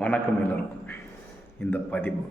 வணக்கம் எல்லோருக்கும். இந்த பதிவு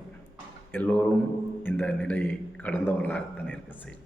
எல்லோரும் இந்த நிலையை கடந்தவர்களாகத்தான் இருக்க செய்யும்.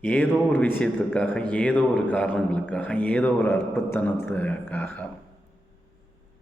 ஏதோ ஒரு விஷயத்துக்காக ஏதோ ஒரு காரணங்களுக்காக ஏதோ ஒரு அற்பத்தனத்துக்காக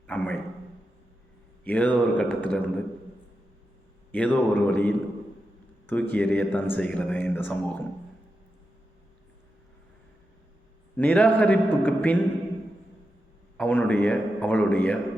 நம்மை ஏதோ ஒரு கட்டத்திலிருந்து ஏதோ ஒரு வழியில் தூக்கி எறியத்தான் செய்கிறது இந்த சமூகம். நிராகரிப்புக்கு பின் அவனுடைய அவளுடைய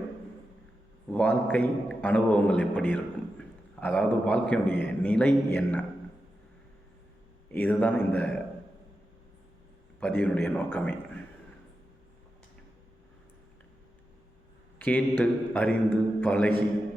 வாழ்க்கை அனுபவங்கள் எப்படி இருக்கும்? அதாவது வாழ்க்கையுடைய நிலை என்ன? இதுதான் இந்த பதிவினுடைய நோக்கமே. கேட்டு அறிந்து பழகி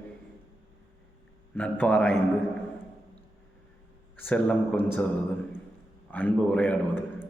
நட்பாராய்ந்து செல்லம் கொஞ்சுவதும் அன்பு உரையாடுவதும்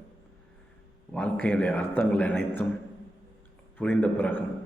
வாழ்க்கையுடைய அர்த்தங்கள் அனைத்தும் புரிந்த பிறகும்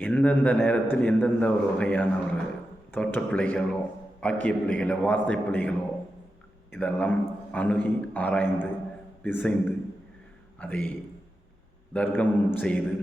எந்தெந்த நேரத்தில் எந்தெந்த ஒரு வகையான ஒரு தோற்ற பிள்ளைகளோ ஆக்கிய பிள்ளைகளோ வார்த்தை பிள்ளைகளோ இதெல்லாம் அணுகி ஆராய்ந்து பிசைந்து அதை தர்க்கம் செய்து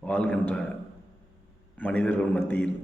வாழ்கின்ற மனிதர்கள் மத்தியில்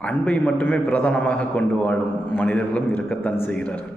அன்பை மட்டுமே பிரதானமாக கொண்டு வாழும் மனிதர்களும் இருக்கத்தான் செய்கிறார்கள்.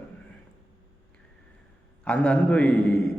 அந்த அன்பை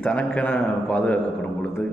தனக்கென பாதுகாக்கப்படும் பொழுது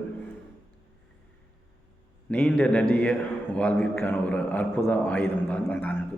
நீண்ட நெடிய வாழ்விற்கான ஒரு அற்புத ஆயுதம் தான் அந்த அன்பு.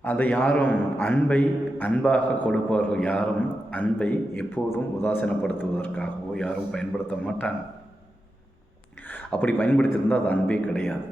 அதை யாரும் அன்பை அன்பாக கொடுப்பவர்கள் யாரும் அன்பை எப்போதும் உதாசீனப்படுத்துவதற்காகவோ யாரும் பயன்படுத்த மாட்டாங்க. அப்படி பயன்படுத்தியிருந்தால் அது அன்பே கிடையாது.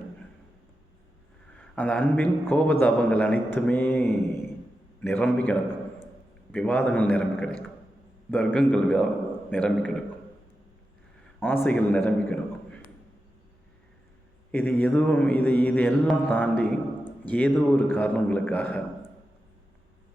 அந்த அன்பில் கோபதாபங்கள் அனைத்துமே நிரம்பி கிடக்கும். விவாதங்கள் நிரம்பி கிடைக்கும். தர்க்கங்கள் நிரம்பி கிடக்கும். ஆசைகள் நிரம்பி கிடக்கும். இது எதுவும் இது இது எல்லாம் தாண்டி ஏதோ ஒரு காரணங்களுக்காக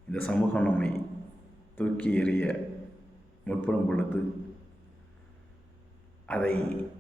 இந்த சமூகம் நம்மை தூக்கி எறிய முற்படும் பொழுது அதை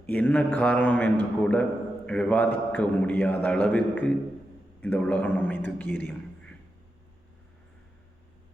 என்ன காரணம் என்று கூட விவாதிக்க முடியாத அளவிற்கு இந்த உலகம் நம்மை தூக்கி எறியும்.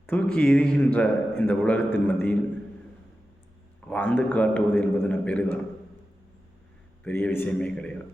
தூக்கி எறிகின்ற இந்த உலகத்தின் மத்தியில் வாழ்ந்து காட்டுவது என்பது பெரிதான் பெரிய விஷயமே கிடையாது.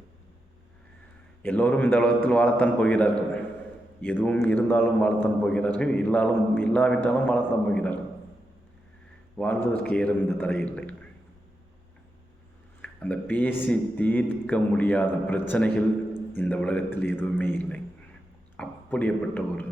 எல்லோரும் இந்த உலகத்தில் வாழத்தான் போகிறார்கள். எதுவும் இருந்தாலும் வாழத்தான் போகிறார்கள். இல்லாலும் இல்லாவிட்டாலும் வாழத்தான் போகிறார்கள். வாழ்வதற்கு ஏறும் இந்த தடையில்லை. இல்லை அந்த பேசி தீர்க்க முடியாத பிரச்சனைகள் இந்த உலகத்தில் எதுவுமே இல்லை. அப்படியேப்பட்ட ஒரு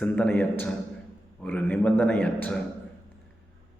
சிந்தனையற்ற ஒரு நிபந்தனையற்ற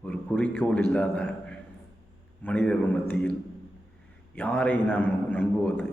ஒரு குறிக்கோள் இல்லாத மனிதர்கள் மத்தியில் யாரை நாம் நம்புவது?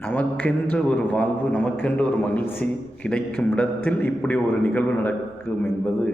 நமக்கென்று ஒரு வாழ்வு நமக்கென்று ஒரு மகிழ்ச்சி கிடைக்கும் இடத்தில் இப்படி ஒரு நிகழ்வு நடக்கும் என்பது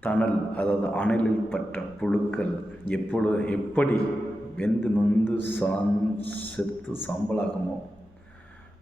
தணல் அதாவது அனலில் பட்ட புழுக்கள். எப்பொழுது எப்படி வெந்து நொந்து சான் செத்து சாம்பலாகுமோ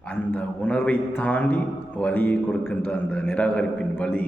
அந்த உணர்வை தாண்டி வழியை கொடுக்கின்ற அந்த நிராகரிப்பின் வழி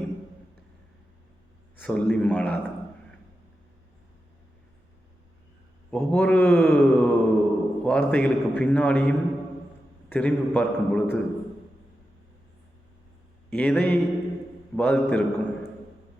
சொல்லி மாளாது. ஒவ்வொரு வார்த்தைகளுக்கு பின்னாடியும் திரும்பி பார்க்கும் பொழுது எதை பாதித்திருக்கும்?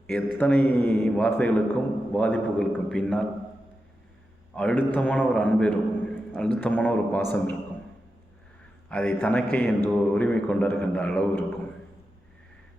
எத்தனை வார்த்தைகளுக்கும் பாதிப்புகளுக்கும் பின்னால் அழுத்தமான ஒரு அன்பு இருக்கும் அழுத்தமான ஒரு பாசம் இருக்கும். அதை தனக்கே என்று உரிமை கொண்டிருக்கின்ற அளவு இருக்கும்.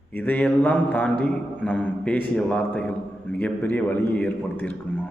இதையெல்லாம் தாண்டி நம் பேசிய வார்த்தைகள் மிகப்பெரிய வழியை ஏற்படுத்தியிருக்குமா?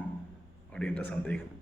அப்படின்ற சந்தேகம்.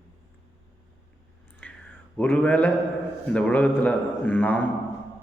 ஒருவேளை இந்த உலகத்தில் நாம்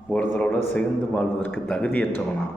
ஒருத்தரோட சேர்ந்து வாழ்வதற்கு தகுதியற்றவனா?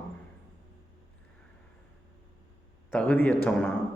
தகுதியற்றவனா?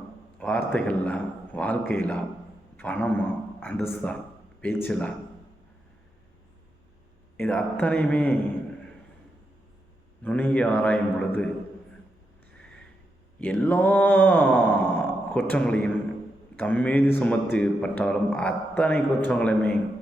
வார்த்தைகளா வாழ்க்கையிலா? பணமா? அந்தஸ்தா? பேச்சலா? இது அத்தனையுமே நுணுங்கி ஆராயும் பொழுது எல்லா குற்றங்களையும் தம்மீது சுமத்தப்பட்டாலும் அத்தனை குற்றங்களையுமே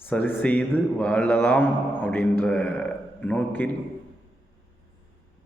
சரி செய்து வாழலாம் அப்படின்ற நோக்கில்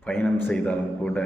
பயணம் செய்தாலும் கூட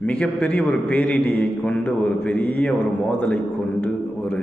மிகப்பெரிய ஒரு பேரிடியை கொண்டு ஒரு பெரிய ஒரு மோதலை கொண்டு ஒரு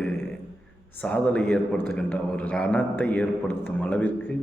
சாதலை ஏற்படுத்துகின்ற ஒரு ரணத்தை ஏற்படுத்தும் அளவிற்கு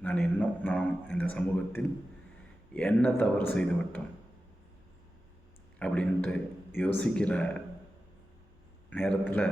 நான் இன்னும் நாம் இந்த சமூகத்தில் என்ன தவறு செய்து விட்டோம் அப்படின்ட்டு யோசிக்கிற நேரத்தில்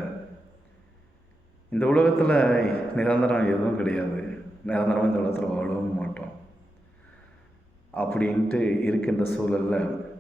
இந்த உலகத்தில் நிரந்தரம் எதுவும் கிடையாது. நிரந்தரமாக இந்த உலகத்தில் வாழவும் மாட்டோம். அப்படின்ட்டு இருக்கின்ற சூழலில்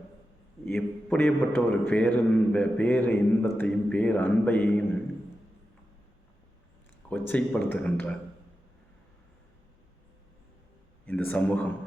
எப்படிப்பட்ட ஒரு பேரின்ப பேரு இன்பத்தையும் பேர் அன்பையும் கொச்சைப்படுத்துகின்ற இந்த சமூகம்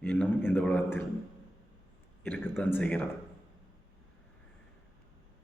இன்னும் இந்த உலகத்தில் இருக்கத்தான் செய்கிறது.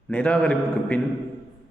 நிராகரிப்புக்கு பின்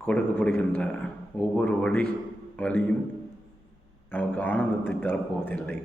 கொடுக்கப்படுகின்ற ஒவ்வொரு வழி வழியும் நமக்கு ஆனந்தத்தை தரப்போவதில்லை.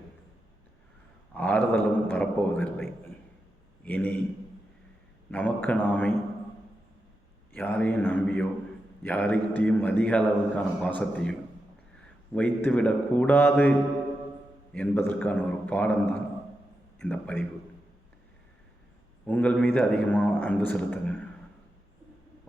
ஆறுதலும் வரப்போவதில்லை இனி நமக்கு நாமே யாரையும் நம்பியோ யாருக்கிட்டேயும் அதிக அளவுக்கான பாசத்தையும் வைத்துவிடக்கூடாது என்பதற்கான ஒரு பாடம்தான் இந்த பதிவு. உங்கள் மீது அதிகமாக அன்பு செலுத்துங்கள்.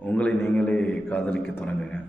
உங்களை நீங்களே காதலிக்க தொடங்குங்க.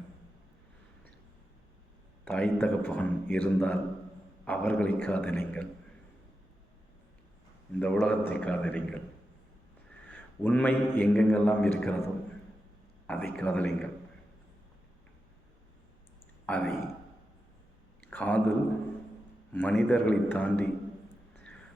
தாய் தகப்பகன் இருந்தால் அவர்களை காதலிங்கள். இந்த உலகத்தை காதலிங்கள். உண்மை எங்கெங்கெல்லாம் இருக்கிறதோ அதை காதலிங்கள். அதை காதல் மனிதர்களை தாண்டி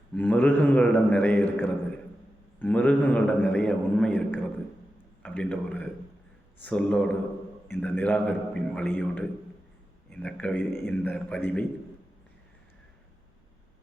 மிருகங்களிடம் நிறைய இருக்கிறது. மிருகங்களிடம் நிறைய உண்மை இருக்கிறது. அப்படின்ற ஒரு சொல்லோடு இந்த நிராகரிப்பின் வழியோடு இந்த கவி இந்த பதிவை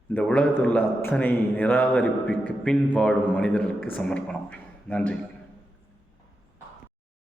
இந்த உலகத்தில் உள்ள அத்தனை நிராகரிப்புக்கு பின் வாழும் மனிதர்களுக்கு சமர்ப்பணம். நன்றி.